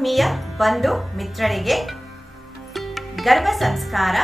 ಆತ್ಮೀಯ ಬಂಧು ಮಿತ್ರರಿಗೆ ಗರ್ಭ ಸಂಸ್ಕಾರ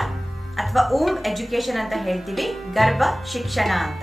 ಅಥವಾ ಓಮ್ ಎಜುಕೇಶನ್ ಅಂತ ಹೇಳ್ತೀವಿ, ಗರ್ಭ ಶಿಕ್ಷಣ ಅಂತ.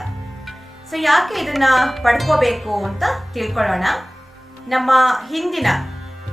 ಸೊ ಯಾಕೆ ಇದನ್ನ ಪಡ್ಕೋಬೇಕು ಅಂತ ತಿಳ್ಕೊಳ್ಳೋಣ. ನಮ್ಮ ಹಿಂದಿನ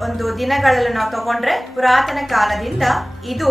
ಒಂದು ದಿನಗಳಲ್ಲಿ ನಾವು ತಗೊಂಡ್ರೆ ಪುರಾತನ ಕಾಲದಿಂದ ಇದು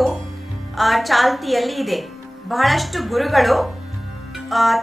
ಚಾಲ್ತಿಯಲ್ಲಿ ಇದೆ. ಬಹಳಷ್ಟು ಗುರುಗಳು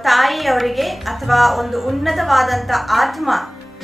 ತಾಯಿಯವರಿಗೆ ಅಥವಾ ಒಂದು ಉನ್ನತವಾದಂತ ಆತ್ಮ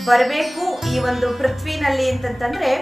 ಬರಬೇಕು ಈ ಒಂದು ಪೃಥ್ವಿನಲ್ಲಿ ಅಂತಂತಂದ್ರೆ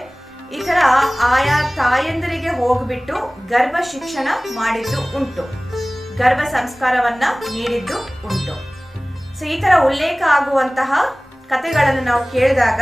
ಈ ತರ ಆಯಾ ತಾಯಂದರಿಗೆ ಹೋಗ್ಬಿಟ್ಟು ಗರ್ಭ ಶಿಕ್ಷಣ ಮಾಡಿದ್ದು ಉಂಟು. ಗರ್ಭ ಸಂಸ್ಕಾರವನ್ನ ನೀಡಿದ್ದು ಉಂಟು. ಸೊ ಈ ತರ ಉಲ್ಲೇಖ ಆಗುವಂತಹ ಕಥೆಗಳನ್ನು ನಾವು ಕೇಳಿದಾಗ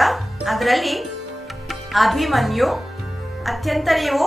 ಅದರಲ್ಲಿ ಅಭಿಮನ್ಯು ಅತ್ಯಂತ ನೀವು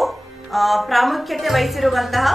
ಪ್ರಾಮುಖ್ಯತೆ ವಹಿಸಿರುವಂತಹ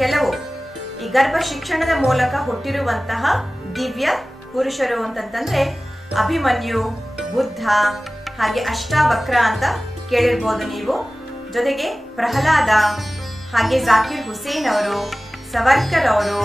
ಕೆಲವು ಈ ಗರ್ಭ ಶಿಕ್ಷಣದ ಮೂಲಕ ಹುಟ್ಟಿರುವಂತಹ ದಿವ್ಯ ಪುರುಷರು ಅಂತಂತಂದ್ರೆ ಅಭಿಮನ್ಯು, ಬುದ್ಧ ಹಾಗೆ ಅಷ್ಟಾವಕ್ರ ಅಂತ ಕೇಳಿರ್ಬೋದು ನೀವು. ಜೊತೆಗೆ ಪ್ರಹ್ಲಾದ ಹಾಗೆ ಜಾಕಿರ್ ಹುಸೇನ್ ಅವರು, ಸವರ್ಕರ್ ಅವರು,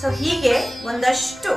ಸೊ ಹೀಗೆ ಒಂದಷ್ಟು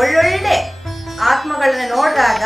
ಒಳ್ಳೊಳ್ಳೆ ಆತ್ಮಗಳನ್ನು ನೋಡಿದಾಗ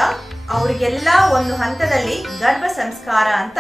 ಅವರಿಗೆಲ್ಲ ಒಂದು ಹಂತದಲ್ಲಿ ಗರ್ಭ ಸಂಸ್ಕಾರ ಅಂತ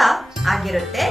ಆಗಿರುತ್ತೆ.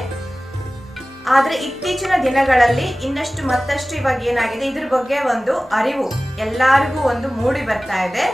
ಆದರೆ ಇತ್ತೀಚಿನ ದಿನಗಳಲ್ಲಿ ಇನ್ನಷ್ಟು ಮತ್ತಷ್ಟು ಇವಾಗ ಏನಾಗಿದೆ, ಇದ್ರ ಬಗ್ಗೆ ಒಂದು ಅರಿವು ಎಲ್ಲರಿಗೂ ಒಂದು ಮೂಡಿ ಬರ್ತಾ ಇದೆ.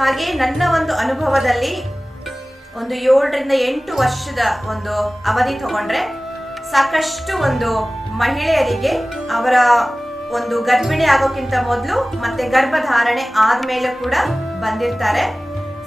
ಹಾಗೆ ನನ್ನ ಒಂದು ಅನುಭವದಲ್ಲಿ ಒಂದು ಏಳರಿಂದ ಎಂಟು ವರ್ಷದ ಒಂದು ಅವಧಿ ತಗೊಂಡ್ರೆ ಸಾಕಷ್ಟು ಒಂದು ಮಹಿಳೆಯರಿಗೆ ಅವರ ಒಂದು ಗರ್ಭಿಣಿ ಆಗೋಕ್ಕಿಂತ ಮೊದಲು ಮತ್ತೆ ಗರ್ಭಧಾರಣೆ ಆದ್ಮೇಲೆ ಕೂಡ ಬಂದಿರ್ತಾರೆ.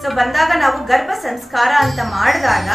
ಸೊ ಬಂದಾಗ ನಾವು ಗರ್ಭ ಸಂಸ್ಕಾರ ಅಂತ ಮಾಡಿದಾಗ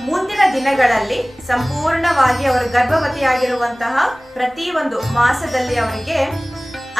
ಮುಂದಿನ ದಿನಗಳಲ್ಲಿ ಸಂಪೂರ್ಣವಾಗಿ ಅವರು ಗರ್ಭವತಿಯಾಗಿರುವಂತಹ ಪ್ರತಿ ಒಂದು ಮಾಸದಲ್ಲಿ ಅವರಿಗೆ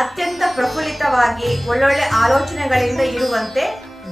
ಅತ್ಯಂತ ಪ್ರಫುಲ್ಲಿತವಾಗಿ ಒಳ್ಳೊಳ್ಳೆ ಆಲೋಚನೆಗಳಿಂದ ಇರುವಂತೆ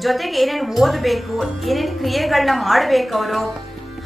ಜೊತೆಗೆ ಏನೇನು ಓದಬೇಕು, ಏನೇನು ಕ್ರಿಯೆಗಳನ್ನ ಮಾಡಬೇಕು ಅವರು,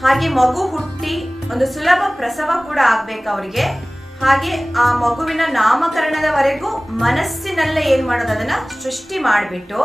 ಹಾಗೆ ಮಗು ಹುಟ್ಟಿ ಒಂದು ಸುಲಭ ಪ್ರಸವ ಕೂಡ ಆಗ್ಬೇಕು ಅವರಿಗೆ. ಹಾಗೆ ಆ ಮಗುವಿನ ನಾಮಕರಣದವರೆಗೂ ಮನಸ್ಸಿನಲ್ಲೇ ಏನ್ ಮಾಡೋದು, ಅದನ್ನ ಸೃಷ್ಟಿ ಮಾಡಿಬಿಟ್ಟು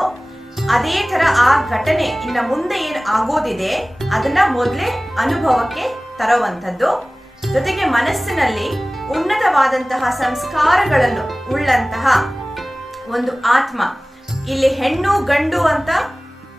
ಅದೇ ತರ ಆ ಘಟನೆ ಇನ್ನ ಮುಂದೆ ಏನ್ ಆಗೋದಿದೆ, ಅದನ್ನ ಮೊದಲೇ ಅನುಭವಕ್ಕೆ ತರುವಂತದ್ದು ಜೊತೆಗೆ ಮನಸ್ಸಿನಲ್ಲಿ ಉನ್ನತವಾದಂತಹ ಸಂಸ್ಕಾರಗಳನ್ನು ಉಳ್ಳಂತಹ ಒಂದು ಆತ್ಮ. ಇಲ್ಲಿ ಹೆಣ್ಣು ಗಂಡು ಅಂತ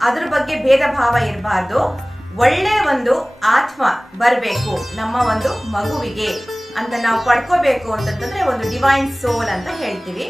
ಅದ್ರ ಬಗ್ಗೆ ಭೇದ ಭಾವ ಇರಬಾರ್ದು. ಒಳ್ಳೆ ಒಂದು ಆತ್ಮ ಬರಬೇಕು ನಮ್ಮ ಒಂದು ಮಗುವಿಗೆ ಅಂತ ನಾವು ಪಡ್ಕೋಬೇಕು ಅಂತಂದ್ರೆ ಒಂದು ಡಿವೈನ್ ಸೋಲ್ ಅಂತ ಹೇಳ್ತೀವಿ.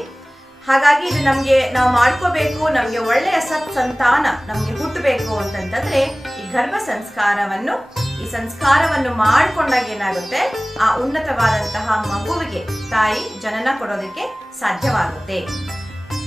ಹಾಗಾಗಿ ಇದು ನಮ್ಗೆ ನಾವು ಮಾಡ್ಕೋಬೇಕು, ನಮ್ಗೆ ಒಳ್ಳೆಯ ಸತ್ ಸಂತಾನ ನಮ್ಗೆ ಹುಟ್ಟಬೇಕು ಅಂತಂತಂದ್ರೆ ಈ ಗರ್ಭ ಸಂಸ್ಕಾರವನ್ನು, ಈ ಸಂಸ್ಕಾರವನ್ನು ಮಾಡ್ಕೊಂಡಾಗ ಏನಾಗುತ್ತೆ? ಆ ಉನ್ನತವಾದಂತಹ ಮಗುವಿಗೆ ತಾಯಿ ಜನನ ಕೊಡೋದಕ್ಕೆ ಸಾಧ್ಯವಾಗುತ್ತೆ.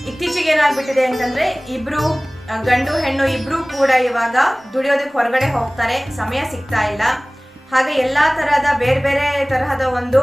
ಇತ್ತೀಚೆಗೆ ಏನಾಗ್ಬಿಟ್ಟಿದೆ ಅಂತಂದ್ರೆ ಇಬ್ರು ಗಂಡು ಹೆಣ್ಣು ಇಬ್ರು ಕೂಡ ಇವಾಗ ದುಡಿಯೋದಕ್ಕೆ ಹೊರಗಡೆ ಹೋಗ್ತಾರೆ. ಸಮಯ ಸಿಗ್ತಾ ಇಲ್ಲ. ಹಾಗೆ ಎಲ್ಲಾ ತರಹದ ಬೇರೆ ಬೇರೆ ತರಹದ ಒಂದು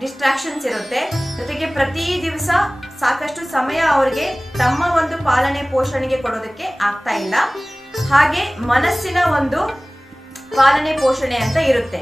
ಡಿಸ್ಟ್ರಾಕ್ಷನ್ಸ್ ಇರುತ್ತೆ. ಜೊತೆಗೆ ಪ್ರತಿ ದಿವಸ ಸಾಕಷ್ಟು ಸಮಯ ಅವರಿಗೆ ತಮ್ಮ ಒಂದು ಪಾಲನೆ ಪೋಷಣೆಗೆ ಕೊಡೋದಕ್ಕೆ ಆಗ್ತಾ ಇಲ್ಲ. ಹಾಗೆ ಮನಸ್ಸಿನ ಒಂದು ಪಾಲನೆ ಪೋಷಣೆ ಅಂತ ಇರುತ್ತೆ.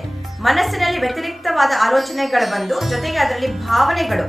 ಮನಸ್ಸಿನಲ್ಲಿ ವ್ಯತಿರಿಕ್ತವಾದ ಆಲೋಚನೆಗಳು ಬಂದು, ಜೊತೆಗೆ ಅದರಲ್ಲಿ ಭಾವನೆಗಳು.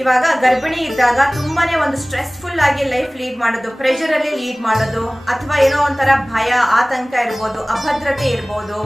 ಇವಾಗ ಗರ್ಭಿಣಿ ಇದ್ದಾಗ ತುಂಬಾನೇ ಒಂದು ಸ್ಟ್ರೆಸ್ಫುಲ್ ಆಗಿ ಲೈಫ್ ಲೀಡ್ ಮಾಡೋದು ಪ್ರೆಷರ್ ಅಲ್ಲಿ ಲೀಡ್ ಮಾಡೋದು, ಅಥವಾ ಏನೋ ಒಂಥರ ಭಯ, ಆತಂಕ ಇರ್ಬೋದು, ಅಭದ್ರತೆ ಇರ್ಬೋದು,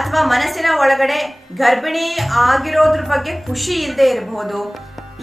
ಅಥವಾ ಮನಸ್ಸಿನ ಒಳಗಡೆ ಗರ್ಭಿಣಿ ಆಗಿರೋದ್ರ ಬಗ್ಗೆ ಖುಷಿ ಇಲ್ಲದೆ ಇರಬಹುದು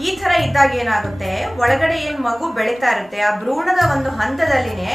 ಈ ತರ ಇದ್ದಾಗ ಏನಾಗುತ್ತೆ? ಒಳಗಡೆ ಏನ್ ಮಗು ಬೆಳೀತಾ ಇರುತ್ತೆ, ಆ ಭ್ರೂಣದ ಒಂದು ಹಂತದಲ್ಲಿನೇ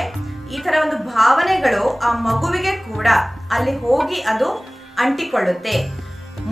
ಈ ತರ ಒಂದು ಭಾವನೆಗಳು ಆ ಮಗುವಿಗೆ ಕೂಡ ಅಲ್ಲಿ ಹೋಗಿ ಅದು ಅಂಟಿಕೊಳ್ಳುತ್ತೆ.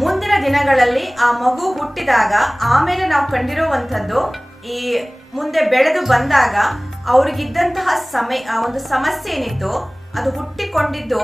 ಮುಂದಿನ ದಿನಗಳಲ್ಲಿ ಆ ಮಗು ಹುಟ್ಟಿದಾಗ ಆಮೇಲೆ ನಾವು ಕಂಡಿರುವಂಥದ್ದು ಈ ಮುಂದೆ ಬೆಳೆದು ಬಂದಾಗ ಅವ್ರಿಗಿದ್ದಂತಹ ಸಮಯ ಒಂದು ಸಮಸ್ಯೆ ಏನಿತ್ತು, ಅದು ಹುಟ್ಟಿಕೊಂಡಿದ್ದು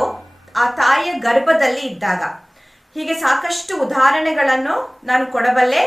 ಆ ತಾಯಿಯ ಗರ್ಭದಲ್ಲಿ ಇದ್ದಾಗ. ಹೀಗೆ ಸಾಕಷ್ಟು ಉದಾಹರಣೆಗಳನ್ನು ನಾನು ಕೊಡಬಲ್ಲೆ.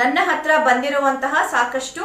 ನನ್ನ ಹತ್ರ ಬಂದಿರುವಂತಹ ಸಾಕಷ್ಟು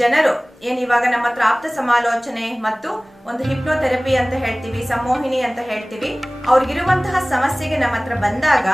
ಜನರು ಏನ್ ಇವಾಗ ನಮ್ಮ ಆಪ್ತ ಸಮಾಲೋಚನೆ ಮತ್ತು ಒಂದು ಹಿಪ್ನೋಥೆರಪಿ ಅಂತ ಹೇಳ್ತೀವಿ, ಸಮೋಹಿನಿ ಅಂತ ಹೇಳ್ತೀವಿ. ಅವ್ರಿಗಿರುವಂತಹ ಸಮಸ್ಯೆಗೆ ನಮ್ಮ ಹತ್ರ ಬಂದಾಗ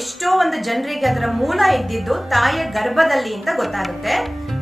ಎಷ್ಟೋ ಒಂದು ಜನರಿಗೆ ಅದರ ಮೂಲ ಇದ್ದಿದ್ದು ತಾಯಿಯ ಗರ್ಭದಲ್ಲಿ ಅಂತ ಗೊತ್ತಾಗುತ್ತೆ.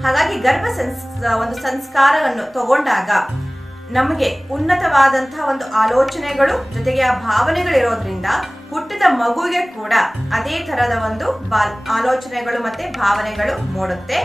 ಹಾಗಾಗಿ ಗರ್ಭ ಸಂಸ್, ಒಂದು ಸಂಸ್ಕಾರವನ್ನು ತಗೊಂಡಾಗ ನಮಗೆ ಉನ್ನತವಾದಂತಹ ಒಂದು ಆಲೋಚನೆಗಳು ಜೊತೆಗೆ ಆ ಭಾವನೆಗಳು ಇರೋದ್ರಿಂದ ಹುಟ್ಟಿದ ಮಗುವಿಗೆ ಕೂಡ ಅದೇ ತರದ ಒಂದು ಬಾ ಆಲೋಚನೆಗಳು ಮತ್ತೆ ಭಾವನೆಗಳು ಮೂಡುತ್ತೆ.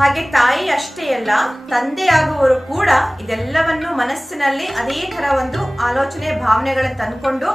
ಹಾಗೆ ತಾಯಿ ಅಷ್ಟೇ ಅಲ್ಲ, ತಂದೆಯಾಗುವವರು ಕೂಡ ಇದೆಲ್ಲವನ್ನು ಮನಸ್ಸಿನಲ್ಲಿ ಅದೇ ತರ ಒಂದು ಆಲೋಚನೆ, ಭಾವನೆಗಳನ್ನ ತಂದ್ಕೊಂಡು,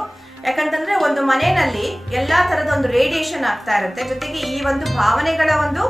ಯಾಕಂತಂದ್ರೆ ಒಂದು ಮನೆಯಲ್ಲಿ ಎಲ್ಲಾ ತರದ ಒಂದು ರೇಡಿಯೇಷನ್ ಆಗ್ತಾ ಇರುತ್ತೆ. ಜೊತೆಗೆ ಈ ಒಂದು ಭಾವನೆಗಳ ಒಂದು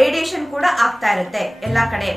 ರೇಡಿಯೇಷನ್ ಕೂಡ ಆಗ್ತಾ ಇರುತ್ತೆ ಎಲ್ಲಾ ಕಡೆ.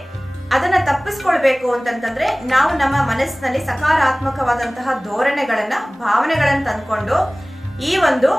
ಅದನ್ನ ತಪ್ಪಿಸ್ಕೊಳ್ಬೇಕು ಅಂತಂತಂದ್ರೆ ನಾವು ನಮ್ಮ ಮನಸ್ಸಿನಲ್ಲಿ ಸಕಾರಾತ್ಮಕವಾದಂತಹ ಧೋರಣೆಗಳನ್ನ, ಭಾವನೆಗಳನ್ನ ತಂದ್ಕೊಂಡು ಈ ಒಂದು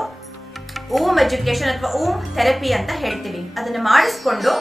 ಓಮ್ ಎಜುಕೇಶನ್ ಅಥವಾ ಓಮ್ ಥೆರಪಿ ಅಂತ ಹೇಳ್ತೀವಿ. ಅದನ್ನ ಮಾಡಿಸ್ಕೊಂಡು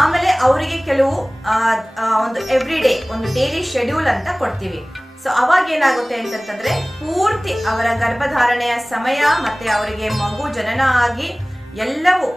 ಆಮೇಲೆ ಅವರಿಗೆ ಕೆಲವು ಒಂದು ಎವ್ರಿ ಡೇ ಒಂದು ಡೈಲಿ ಶೆಡ್ಯೂಲ್ ಅಂತ ಕೊಡ್ತೀವಿ. ಸೊ ಅವಾಗ ಏನಾಗುತ್ತೆ ಅಂತಂತಂದ್ರೆ ಪೂರ್ತಿ ಅವರ ಗರ್ಭಧಾರಣೆಯ ಸಮಯ ಮತ್ತೆ ಅವರಿಗೆ ಮಗು ಜನನ ಆಗಿ ಎಲ್ಲವೂ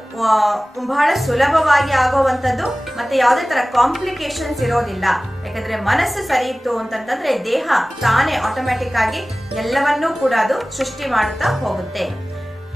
ಬಹಳ ಸುಲಭವಾಗಿ ಆಗುವಂಥದ್ದು ಮತ್ತೆ ಯಾವುದೇ ತರ ಕಾಂಪ್ಲಿಕೇಶನ್ಸ್ ಇರೋದಿಲ್ಲ. ಯಾಕಂದ್ರೆ ಮನಸ್ಸು ಸರಿ ಇತ್ತು ಅಂತಂತಂದ್ರೆ ದೇಹ ತಾನೇ ಆಟೋಮ್ಯಾಟಿಕ್ ಆಗಿ ಎಲ್ಲವನ್ನೂ ಕೂಡ ಅದು ಸೃಷ್ಟಿ ಮಾಡುತ್ತಾ ಹೋಗುತ್ತೆ.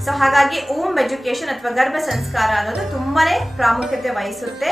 ಸೊ ಹಾಗಾಗಿ ಓಮ್ ಎಜುಕೇಶನ್ ಅಥವಾ ಗರ್ಭ ಸಂಸ್ಕಾರ ಅನ್ನೋದು ತುಂಬಾನೇ ಪ್ರಾಮುಖ್ಯತೆ ವಹಿಸುತ್ತೆ.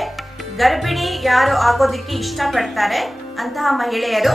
ಗರ್ಭಿಣಿ ಯಾರು ಆಗೋದಿಕ್ಕೆ ಇಷ್ಟಪಡ್ತಾರೆ ಅಂತಹ ಮಹಿಳೆಯರು,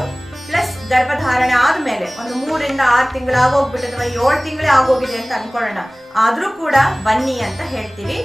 ಪ್ಲಸ್ ಗರ್ಭಧಾರಣೆ ಆದ್ಮೇಲೆ ಒಂದು ಮೂರಿಂದ ಆರು ತಿಂಗಳು ಆಗೋಗ್ಬಿಟ್ಟು ಅಥವಾ ಏಳು ತಿಂಗಳೇ ಆಗೋಗಿದೆ ಅಂತ ಅನ್ಕೊಳ್ಳೋಣ. ಆದ್ರೂ ಕೂಡ ಬನ್ನಿ ಅಂತ ಹೇಳ್ತೀವಿ.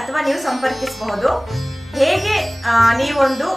ಅಥವಾ ನೀವು ಸಂಪರ್ಕಿಸಬಹುದು. ಹೇಗೆ ನೀವೊಂದು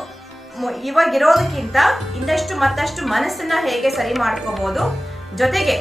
ಇವಾಗಿರೋದಕ್ಕಿಂತ ಇನ್ನಷ್ಟು ಮತ್ತಷ್ಟು ಮನಸ್ಸನ್ನ ಹೇಗೆ ಸರಿ ಮಾಡ್ಕೋಬಹುದು. ಜೊತೆಗೆ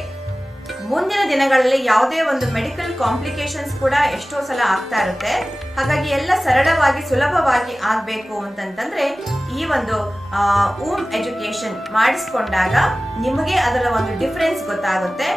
ದಿನಗಳಲ್ಲಿ ಯಾವುದೇ ಒಂದು ಮೆಡಿಕಲ್ ಕಾಂಪ್ಲಿಕೇಶನ್ಸ್ ಕೂಡ ಎಷ್ಟೋ ಸಲ ಆಗ್ತಾ ಇರುತ್ತೆ. ಹಾಗಾಗಿ ಎಲ್ಲ ಸರಳವಾಗಿ, ಸುಲಭವಾಗಿ ಆಗಬೇಕು ಅಂತಂತಂದ್ರೆ ಈ ಒಂದು ಊಮ್ ಎಜುಕೇಶನ್ ಮಾಡಿಸ್ಕೊಂಡಾಗ ನಿಮಗೆ ಅದರ ಒಂದು ಡಿಫ್ರೆನ್ಸ್ ಗೊತ್ತಾಗುತ್ತೆ.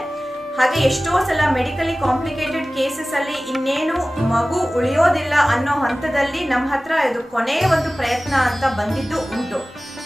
ಹಾಗೆ ಎಷ್ಟೋ ಸಲ ಮೆಡಿಕಲಿ ಕಾಂಪ್ಲಿಕೇಟೆಡ್ ಕೇಸಸ್ ಅಲ್ಲಿ ಇನ್ನೇನು ಮಗು ಉಳಿಯೋದಿಲ್ಲ ಅನ್ನೋ ಹಂತದಲ್ಲಿ ನಮ್ಮ ಹತ್ರ ಇದು ಕೊನೆಯ ಒಂದು ಪ್ರಯತ್ನ ಅಂತ ಬಂದಿದ್ದು ಉಂಟು.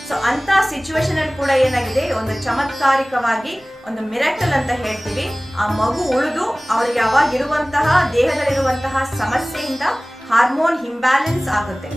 ಸೊ ಅಂತ ಸಿಚುವೇಶನ್ ಅಲ್ಲಿ ಕೂಡ ಏನಾಗಿದೆ? ಒಂದು ಚಮತ್ಕಾರಿಕವಾಗಿ ಒಂದು ಮಿರಾಕಲ್ ಅಂತ ಹೇಳ್ತೀವಿ. ಆ ಮಗು ಉಳಿದು ಅವರಿಗೆ ಅವಾಗಿರುವಂತಹ ದೇಹದಲ್ಲಿರುವಂತಹ ಸಮಸ್ಯೆಯಿಂದ ಹಾರ್ಮೋನ್ ಇಂಬ್ಯಾಲೆನ್ಸ್ ಆಗುತ್ತೆ.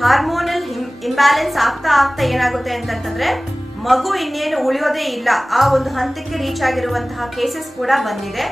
ಹಾರ್ಮೋನಲ್ ಇಂಬ್ಯಾಲೆನ್ಸ್ ಆಗ್ತಾ ಆಗ್ತಾ ಏನಾಗುತ್ತೆ ಅಂತಂತಂದ್ರೆ, ಮಗು ಇನ್ನೇನು ಉಳಿಯೋದೇ ಇಲ್ಲ. ಆ ಒಂದು ಹಂತಕ್ಕೆ ರೀಚ್ ಆಗಿರುವಂತಹ ಕೇಸಸ್ ಕೂಡ ಬಂದಿದೆ.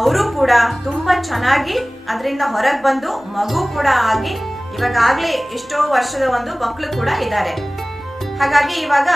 ಅವರು ಕೂಡ ತುಂಬಾ ಚೆನ್ನಾಗಿ ಅದರಿಂದ ಹೊರಗೆ ಬಂದು ಮಗು ಕೂಡ ಆಗಿ ಇವಾಗಾಗ್ಲೇ ಎಷ್ಟೋ ವರ್ಷದ ಒಂದು ಮಕ್ಕಳು ಕೂಡ ಇದ್ದಾರೆ. ಹಾಗಾಗಿ ಇವಾಗ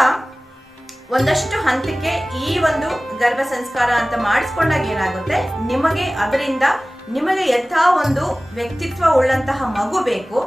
ಒಂದಷ್ಟು ಹಂತಕ್ಕೆ ಈ ಒಂದು ಗರ್ಭ ಸಂಸ್ಕಾರ ಅಂತ ಮಾಡಿಸ್ಕೊಂಡಾಗ ಏನಾಗುತ್ತೆ? ನಿಮಗೆ ಅದರಿಂದ ನಿಮಗೆ ಎಂಥ ಒಂದು ವ್ಯಕ್ತಿತ್ವ ಉಳ್ಳಂತಹ ಮಗು ಬೇಕು.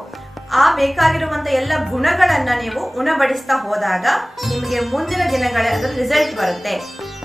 ಆ ಬೇಕಾಗಿರುವಂತ ಎಲ್ಲ ಗುಣಗಳನ್ನ ನೀವು ಉಣಬಡಿಸ್ತಾ ಹೋದಾಗ ನಿಮಗೆ ಮುಂದಿನ ದಿನಗಳ ಅದರ ರಿಸಲ್ಟ್ ಬರುತ್ತೆ.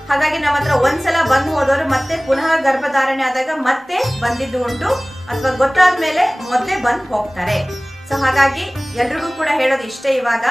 ಹಾಗಾಗಿ ನಮ್ಮ ಹತ್ರ ಒಂದ್ಸಲ ಬಂದು ಹೋದವರು ಮತ್ತೆ ಪುನಃ ಗರ್ಭಧಾರಣೆ ಆದಾಗ ಮತ್ತೆ ಬಂದಿದ್ದು ಉಂಟು. ಅಥವಾ ಗೊತ್ತಾದ್ಮೇಲೆ ಮೊದಲೇ ಬಂದು ಹೋಗ್ತಾರೆ. ಸೊ ಹಾಗಾಗಿ ಎಲ್ರಿಗೂ ಕೂಡ ಹೇಳೋದು ಇಷ್ಟೇ ಇವಾಗ,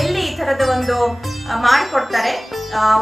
ಎಲ್ಲಿ ಈ ತರದ ಒಂದು ಮಾಡಿಕೊಡ್ತಾರೆ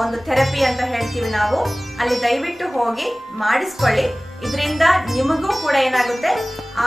ಒಂದು ಥೆರಪಿ ಅಂತ ಹೇಳ್ತೀವಿ ನಾವು, ಅಲ್ಲಿ ದಯವಿಟ್ಟು ಹೋಗಿ ಮಾಡಿಸ್ಕೊಳ್ಳಿ. ಇದರಿಂದ ನಿಮಗೂ ಕೂಡ ಏನಾಗುತ್ತೆ,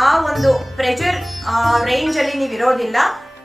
ಆ ಒಂದು ಪ್ರೆಷರ್ ರೇಂಜ್ ಅಲ್ಲಿ ನೀವು ಇರೋದಿಲ್ಲ.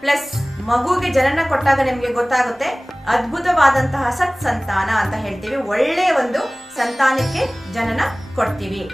ಪ್ಲಸ್ ಮಗುಗೆ ಜನನ ಕೊಟ್ಟಾಗ ನಿಮ್ಗೆ ಗೊತ್ತಾಗುತ್ತೆ, ಅದ್ಭುತವಾದಂತಹ ಸತ್ ಸಂತಾನ ಅಂತ ಹೇಳ್ತೀವಿ. ಒಳ್ಳೆಯ ಒಂದು ಸಂತಾನಕ್ಕೆ ಜನನ ಕೊಡ್ತೀವಿ.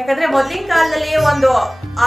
ಯಾಕಂದ್ರೆ ಮೊದಲಿನ ಕಾಲದಲ್ಲಿ ಒಂದು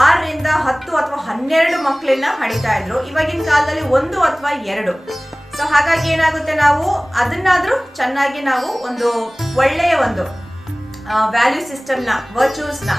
ಆರರಿಂದ ಹತ್ತು ಅಥವಾ ಹನ್ನೆರಡು ಮಕ್ಕಳನ್ನ ಹಡಿತಾ ಇದ್ರು. ಇವಾಗಿನ ಕಾಲದಲ್ಲಿ ಒಂದು ಅಥವಾ ಎರಡು. ಸೊ ಹಾಗಾಗಿ ಏನಾಗುತ್ತೆ ನಾವು ಅದನ್ನಾದ್ರೂ ಚೆನ್ನಾಗಿ ನಾವು ಒಂದು ಒಳ್ಳೆಯ ಒಂದು ವ್ಯಾಲ್ಯೂ ಸಿಸ್ಟಮ್ನ ವರ್ಚೂಸ್ನ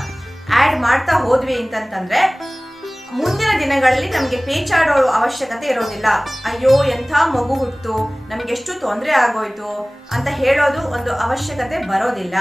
ಆ್ಯಡ್ ಮಾಡ್ತಾ ಹೋದ್ವಿ ಅಂತಂತಂದ್ರೆ ಮುಂದಿನ ದಿನಗಳಲ್ಲಿ ನಮಗೆ ಪೇಚಾಡೋ ಅವಶ್ಯಕತೆ ಇರೋದಿಲ್ಲ. ಅಯ್ಯೋ, ಎಂಥ ಮಗು ಹುಟ್ಟು, ನಮ್ಗೆ ಎಷ್ಟು ತೊಂದರೆ ಆಗೋಯ್ತು ಅಂತ ಹೇಳೋದು ಒಂದು ಅವಶ್ಯಕತೆ ಬರೋದಿಲ್ಲ.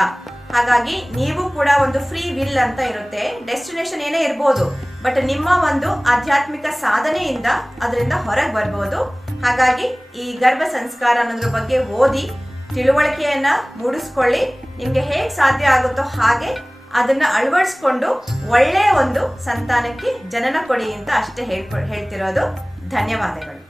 ಹಾಗಾಗಿ ನೀವು ಕೂಡ ಒಂದು ಫ್ರೀ ವಿಲ್ ಅಂತ ಇರುತ್ತೆ. ಡೆಸ್ಟಿನೇಷನ್ ಏನೇ ಇರ್ಬೋದು ಬಟ್ ನಿಮ್ಮ ಒಂದು ಆಧ್ಯಾತ್ಮಿಕ ಸಾಧನೆಯಿಂದ ಅದರಿಂದ ಹೊರಗೆ ಬರ್ಬೋದು. ಹಾಗಾಗಿ ಈ ಗರ್ಭ ಸಂಸ್ಕಾರ ಅನ್ನೋದ್ರ ಬಗ್ಗೆ ಓದಿ, ತಿಳುವಳಿಕೆಯನ್ನ ಮೂಡಿಸ್ಕೊಳ್ಳಿ. ನಿಮ್ಗೆ ಹೇಗೆ ಸಾಧ್ಯ ಆಗುತ್ತೋ ಹಾಗೆ ಅದನ್ನ ಅಳವಡಿಸ್ಕೊಂಡು ಒಳ್ಳೆಯ ಒಂದು ಸಂತಾನಕ್ಕೆ ಜನನ ಕೊಡಿ ಅಂತ ಅಷ್ಟೇ ಹೇಳ್ಕೊ ಹೇಳ್ತಿರೋದು. ಧನ್ಯವಾದಗಳು.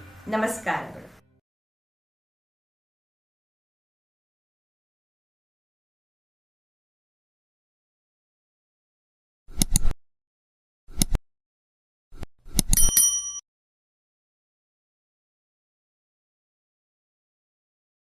ನಮಸ್ಕಾರಗಳು.